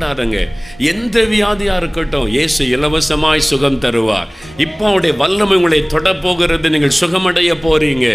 பயப்படாதங்க எந்த வியாதியா இருக்கட்டும் இயேசு இலவசமாய் சுகம் தருவார். இப்போ அவருடைய வல்லமை உங்களை தொடப்போகிறது நீங்கள் சுகமடைய போறீங்க.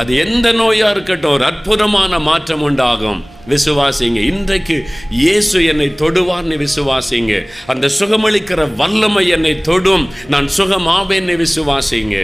அது எந்த நோயா இருக்கட்டும் ஒரு அற்புதமான மாற்றம் உண்டாகும். விசுவாசிங்க. இன்றைக்கு இயேசு என்னை தொடுவார்னு விசுவாசிங்க. அந்த சுகமளிக்கிற வல்லமை என்னை தொடும். நான் சுகமாவேன்னு விசுவாசிங்க.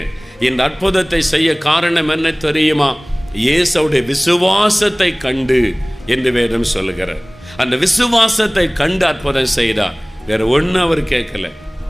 இந்த அற்புதத்தை செய்ய காரணம் என்ன தெரியுமா? இயேசுடைய விசுவாசத்தை கண்டு என்று வேதம் சொல்லுகிறார். அந்த விசுவாசத்தை கண்டு அற்புதம் செய்தார். வேற ஒன்று அவர் கேட்கல.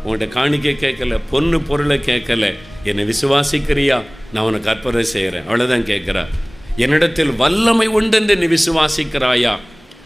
உன்கிட்ட காணிக்கை கேட்கல பொண்ணு பொருளை கேட்கல. என்னை விசுவாசிக்கிறியா? நான் உனக்கு அற்புதம் செய்கிறேன். அவ்வளோதான் கேட்குறார். என்னிடத்தில் வல்லமை உண்டென்று நீ விசுவாசிக்கிறாயா?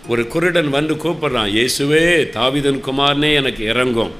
ஒரு குருடன் வந்து கூப்பிடுறான் இயேசுவே தாவிதன் குமார்னே எனக்கு இறங்கும்.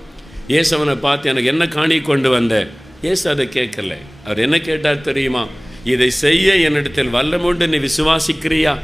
இயேசுவனை பார்த்து எனக்கு என்ன காணி கொண்டு வந்த? இயேசு அதை கேட்கல. அவர் என்ன கேட்டார் தெரியுமா? இதை செய்ய என்னிடத்தில் வல்லமுண்டு நீ விசுவாசிக்கிறியா?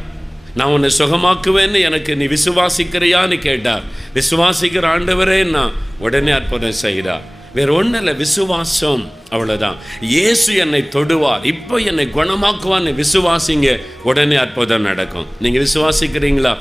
நான் உன்னை சுகமாக்குவேன்னு எனக்கு நீ விசுவாசிக்கிறியான்னு கேட்டார். விசுவாசிக்கிற ஆண்டவரே நான் உடனே அற்புதம் செய்கிறார் வேற ஒன்றும் இல்லை விசுவாசம் அவ்வளோதான் இயேசு என்னை தொடுவார். இப்போ என்னை குணமாக்குவான்னு விசுவாசிங்க உடனே அற்புதம் நடக்கும். நீங்கள் விசுவாசிக்கிறீங்களா?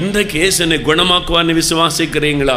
இன்றைக்கு இயேசு என்னை குணமாக்குவான்னு விசுவாசிக்கிறீங்களா?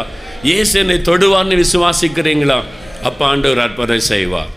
இயேசு என்னை தொடுவார்னு விசுவாசிக்கிறீங்களா? அப்போ ஆண்டவர் அற்புதம் செய்வார்.